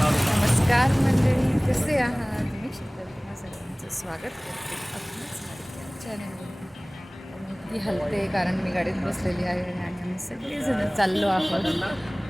नमस्कार मंडळी कसे आहात? मी शीतल तुम्हा स्वागत करते आपल्याच चॅनलवर हलते कारण मी गाडीत बसलेली आहे आणि आम्ही सगळेजण चाललो आहोत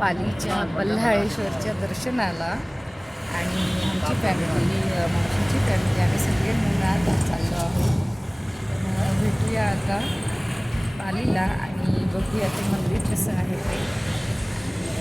पालीच्या बल्हाळेश्वरच्या दर्शनाला. आणि आमची फॅमिली मावशीची फॅमिली आम्ही सगळे मुलात चाललो आहोत. भेटूया आता पालीला आणि बघूया ते मंदिर कसं आहे ते.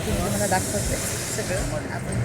मी तुम्हाला दाखवते सगळं. आपण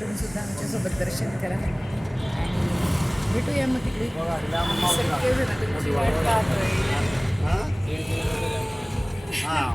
तुम्ही सुद्धा आमच्यासोबत दर्शन करा. आणि भेटूया मग तिकडे. सगळेजण तुमची वाट पाहतोय. हां हां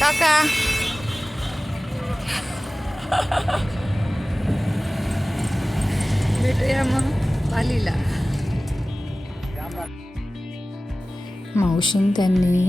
काका. भेटूया मग पालीला. मावशीन त्यांनी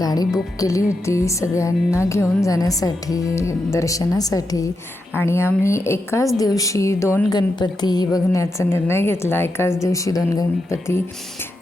गाडी बुक केली होती सगळ्यांना घेऊन जाण्यासाठी दर्शनासाठी. आणि आम्ही एकाच दिवशी दोन गणपती बघण्याचा निर्णय घेतला. एकाच दिवशी दोन गणपती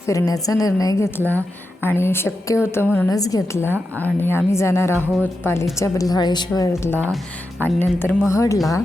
फिरण्याचा निर्णय घेतला आणि शक्य होतं म्हणूनच घेतला. आणि आम्ही जाणार आहोत पालीच्या बल्लाळेश्वरला आणि नंतर महडला.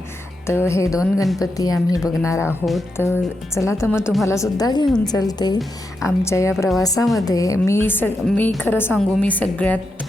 तर हे दोन गणपती आम्ही बघणार आहोत. तर चला तर मग तुम्हालासुद्धा घेऊन चलते. आमच्या या प्रवासामध्ये मी सग मी खरं सांगू मी सगळ्यात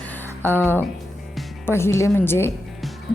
पहिले म्हणजे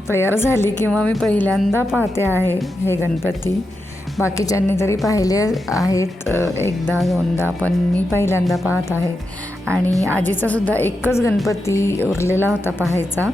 तयार झाली किंवा मी पहिल्यांदा पाहते आहे हे गणपती. बाकीच्यांनी तरी पाहिले आहेत एकदा दोनदा पण मी पहिल्यांदा पाहत आहे. आणि आजीचासुद्धा एकच गणपती उरलेला होता पाहायचा.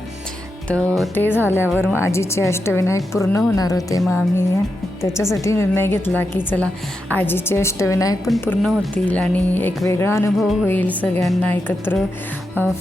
तर ते झाल्यावर मग आजीचे अष्टविनायक पूर्ण होणार होते. मग आम्ही त्याच्यासाठी निर्णय घेतला की चला आजीचे अष्टविनायक पण पूर्ण होतील आणि एक वेगळा अनुभव होईल सगळ्यांना एकत्र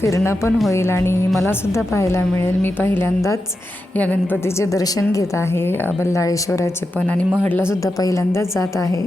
फिरणं पण होईल आणि मलासुद्धा पाहायला मिळेल. मी पहिल्यांदाच या गणपतीचे दर्शन घेत आहे बल्लाळेश्वराचे पण आणि महडलासुद्धा पहिल्यांदाच जात आहे.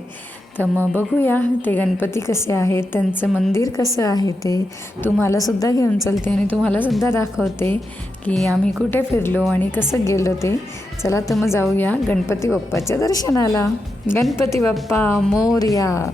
तर मग बघूया ते गणपती कसे आहेत त्यांचं मंदिर कसं आहे ते. तुम्हालासुद्धा घेऊन चलते आणि तुम्हालासुद्धा दाखवते की आम्ही कुठे फिरलो आणि कसं गेलो ते. चला तर मग जाऊया गणपती बाप्पाच्या दर्शनाला. गणपती बाप्पा मोरया.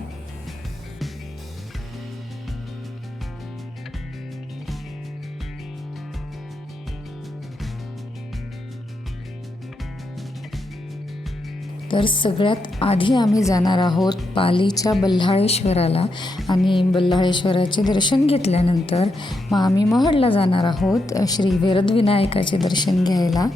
तर सगळ्यात आधी आम्ही जाणार आहोत पालीच्या बल्हाळेश्वराला. आणि बल्हाळेश्वराचे दर्शन घेतल्यानंतर मग आम्ही महडला जाणार आहोत श्री वरदविनायकाचे दर्शन घ्यायला.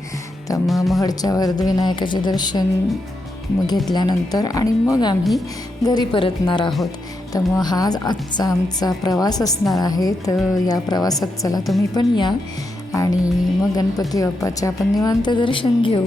तर मग महडच्या वरदविनायकाचे दर्शन घेतल्यानंतर आणि मग आम्ही घरी परतणार आहोत. तर मग हा आजचा आमचा प्रवास असणार आहे. तर या प्रवासात चला तुम्ही पण या आणि मग गणपती बाप्पाचे आपण निवांत दर्शन घेऊ.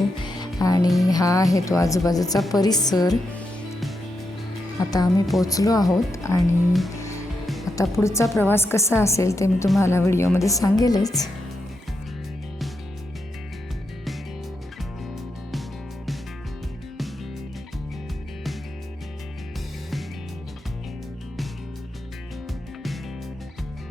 आणि हा आहे तो आजूबाजूचा परिसर. आता आम्ही पोचलो आहोत आणि आता पुढचा प्रवास कसा असेल ते मी तुम्हाला व्हिडिओमध्ये सांगेलच.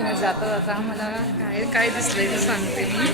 आता मला काय काय दिसलंय ते सांगते मी.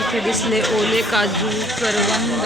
इथे दिसले ओले काजू करवंद.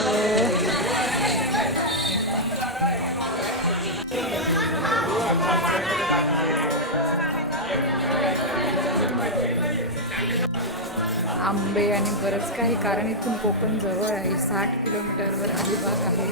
आंबे आणि बरंच काही कारण इथून कोकण जवळ आहे. साठ किलोमीटरवर अलिबाग आहे.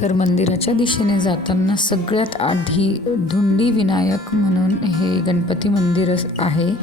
तर मंदिराच्या दिशेने जाताना सगळ्यात आधी धुंडी विनायक म्हणून हे गणपती मंदिर आहे.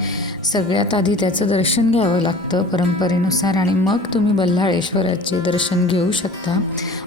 सगळ्यात आधी त्याचं दर्शन घ्यावं लागतं परंपरेनुसार आणि मग तुम्ही बल्हाळेश्वराचे दर्शन घेऊ शकता.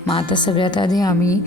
मग आता सगळ्यात आधी आम्ही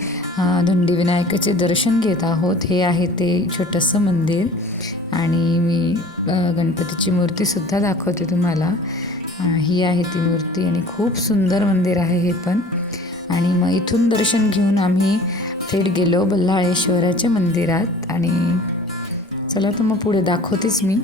धुंडी विनायकाचे दर्शन घेत आहोत. हे आहे ते छोटंसं मंदिर आणि मी गणपतीची मूर्तीसुद्धा दाखवते तुम्हाला. ही आहे ती मूर्ती आणि खूप सुंदर मंदिर आहे हे पण. आणि मग इथून दर्शन घेऊन आम्ही थेट गेलो बल्लाळेश्वराच्या मंदिरात. आणि चला तर मग पुढे दाखवतेच मी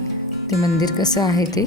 ते मंदिर कसं आहे ते.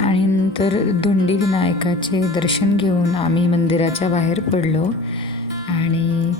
आणि नंतर धुंडी विनायकाचे दर्शन घेऊन आम्ही मंदिराच्या बाहेर पडलो. आणि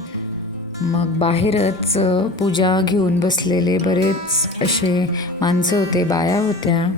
मग बाहेरच पूजा घेऊन बसलेले बरेच असे माणसं होते बाया होत्या.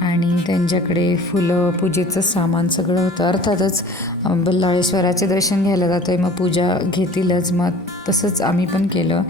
आणि त्यांच्याकडे फुलं पूजेचं सामान सगळं होतं. अर्थातच बल्लाळेश्वराचे दर्शन घ्यायला जातो आहे मग पूजा घेतीलच. मग तसंच आम्ही पण केलं.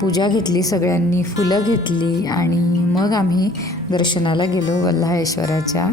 पूजा घेतली सगळ्यांनी फुलं घेतली आणि मग आम्ही दर्शनाला गेलो बल्लाळेश्वराच्या.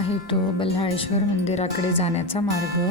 आहे तो बल्हाळेश्वर मंदिराकडे जाण्याचा मार्ग.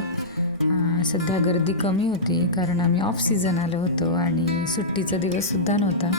सध्या गर्दी कमी होती कारण आम्ही ऑफ सीझन आलो होतो आणि सुट्टीचा दिवससुद्धा नव्हता.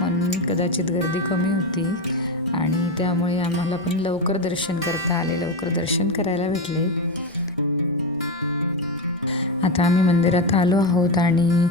म्हणून कदाचित गर्दी कमी होती आणि त्यामुळे आम्हाला पण लवकर दर्शन करता आले लवकर दर्शन करायला भेटले. आता आम्ही मंदिरात आलो आहोत आणि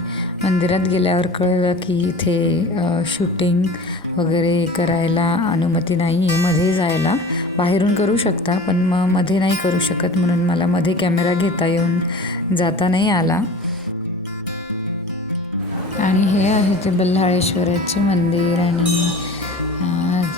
मंदिरात गेल्यावर कळलं की इथे शूटिंग वगैरे करायला अनुमती नाही आहे. मध्ये जायला बाहेरून करू शकता पण मग मध्ये नाही करू शकत म्हणून मला मध्ये कॅमेरा घेता येऊन जाता नाही आला. आणि हे आहे ते बल्हाळेश्वराचे मंदिर आणि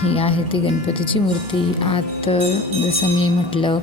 ही आहे ती गणपतीची मूर्ती. आत जसं मी म्हटलं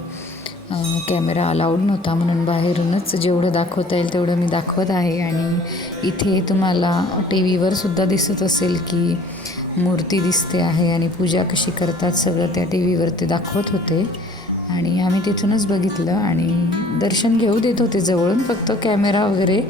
कॅमेरा अलाउड नव्हता म्हणून बाहेरूनच जेवढं दाखवता येईल तेवढं मी दाखवत आहे. आणि इथे तुम्हाला टी व्हीवरसुद्धा दिसत असेल की मूर्ती दिसते आहे आणि पूजा कशी करतात सगळं त्या टी व्हीवर ते दाखवत होते. आणि आम्ही तिथूनच बघितलं आणि दर्शन घेऊ देत होते जवळून फक्त कॅमेरा वगैरे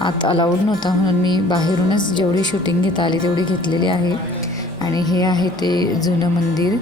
आत अलाउड नव्हता म्हणून मी बाहेरूनच जेवढी शूटिंग घेता आली तेवढी घेतलेली आहे. आणि हे आहे ते जुनं मंदिर.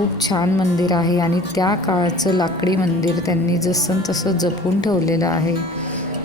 खूप छान मंदिर आहे आणि त्या काळचं लाकडी मंदिर त्यांनी जसं तसं जपून ठेवलेलं आहे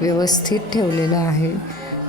व्यवस्थित ठेवलेलं आहे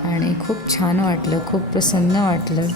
आणि खूप छान वाटलं खूप प्रसन्न वाटलं.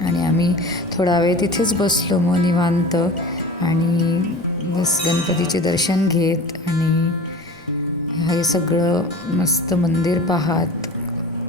आणि आम्ही थोडा वेळ तिथेच बसलो मग निवांत आणि बस गणपतीचे दर्शन घेत आणि हे सगळं मस्त मंदिर पाहत.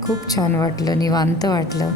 खूप छान वाटलं निवांत वाटलं.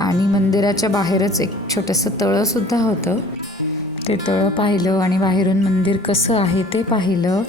आणि मंदिराच्या बाहेरच एक छोटंसं तळंसुद्धा होतं. ते तळं पाहिलं आणि बाहेरून मंदिर कसं आहे ते पाहिलं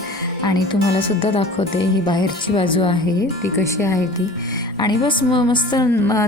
आणि तुम्हाला सुद्धा दाखवते. ही बाहेरची बाजू आहे. ती कशी आहे ती. आणि बस मग मस्त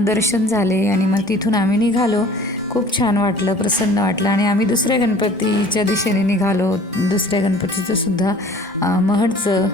दर्शन झाले आणि मग तिथून आम्ही निघालो. खूप छान वाटलं प्रसन्न वाटलं आणि आम्ही दुसऱ्या गणपतीच्या दिशेने निघालो. दुसऱ्या गणपतीचं सुद्धा महडचं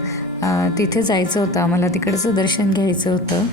तिथे जायचं होतं. आम्हाला तिकडचं दर्शन घ्यायचं होतं.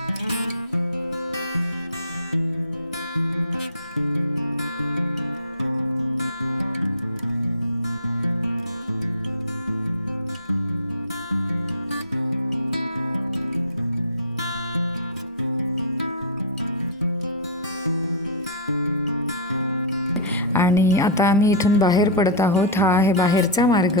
आणि आता आम्ही इथून बाहेर पडत आहोत. हा आहे बाहेरचा मार्ग.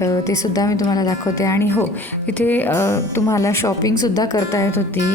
तर ते सुद्धा मी तुम्हाला दाखवते. आणि हो इथे तुम्हाला शॉपिंगसुद्धा करता येत होती.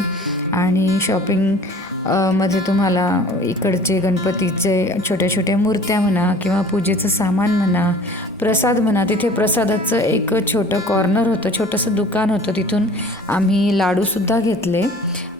आणि शॉपिंगमध्ये तुम्हाला इकडचे गणपतीचे छोट्या छोट्या मूर्त्या म्हणा किंवा पूजेचं सामान म्हणा प्रसाद म्हणा तिथे प्रसादाचं एक छोटं कॉर्नर होतं. छोटंसं दुकान होतं तिथून आम्ही लाडूसुद्धा घेतले.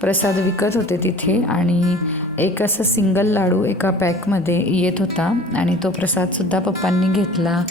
प्रसाद विकत होते तिथे. आणि एक असं सिंगल लाडू एका पॅकमध्ये येत होता आणि तो प्रसादसुद्धा पप्पांनी घेतला.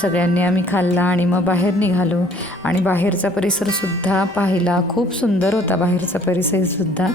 सगळ्यांनी आम्ही खाल्ला आणि मग बाहेर निघालो. आणि बाहेरचा परिसरसुद्धा पाहिला. खूप सुंदर होता बाहेरचा परिसरसुद्धा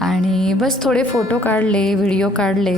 आणि बस थोडे फोटो काढले व्हिडिओ काढले.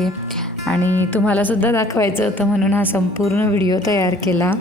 आणि तुम्हालासुद्धा दाखवायचं होतं म्हणून हा संपूर्ण व्हिडिओ तयार केला.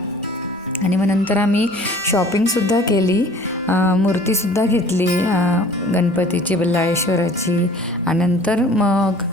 आणि मग नंतर आम्ही शॉपिंगसुद्धा केली. मूर्तीसुद्धा घेतली गणपतीची बल्लाळेश्वराची. आणि नंतर मग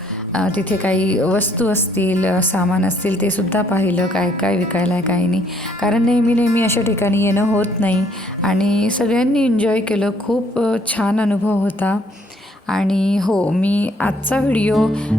तिथे काही वस्तू असतील सामान असतील ते सुद्धा पाहिलं. काय काय विकायला आहे काय नाही. कारण नेहमी नेहमी अशा ठिकाणी येणं होत नाही. आणि सगळ्यांनी एन्जॉय केलं. खूप छान अनुभव होता. आणि हो मी आजचा व्हिडिओ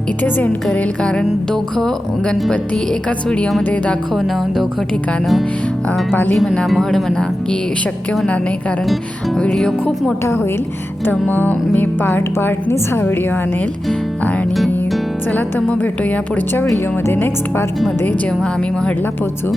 इथेच एंड करेल कारण दोघं गणपती एकाच व्हिडिओमध्ये दाखवणं दोघं ठिकाणं पाली म्हणा महड म्हणा की शक्य होणार नाही कारण व्हिडिओ खूप मोठा होईल. तर मग मी पार्ट पार्टनीच हा व्हिडिओ आणेल. आणि चला तर मग भेटूया पुढच्या व्हिडिओमध्ये नेक्स्ट पार्टमध्ये जेव्हा आम्ही महडला पोचू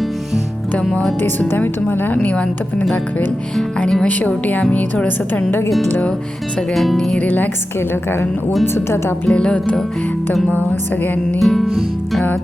तर मग ते सुद्धा मी तुम्हाला निवांतपणे दाखवेल. आणि मग शेवटी आम्ही थोडंसं थंड घेतलं सगळ्यांनी रिलॅक्स केलं कारण ऊनसुद्धा तापलेलं होतं. तर मग सगळ्यांनी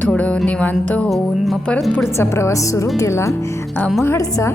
थोडं निवांत होऊन मग परत पुढचा प्रवास सुरू केला महाडचा महडचा.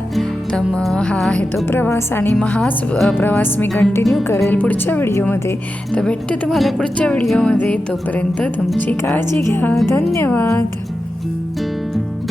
तर मग हा आहे तो प्रवास आणि मग हाच प्रवास मी कंटिन्यू करेल पुढच्या व्हिडिओमध्ये. तर भेटते तुम्हाला पुढच्या व्हिडिओमध्ये. तोपर्यंत तुमची काळजी घ्या. धन्यवाद.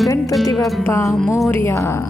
गणपती बाप्पा मोर्या.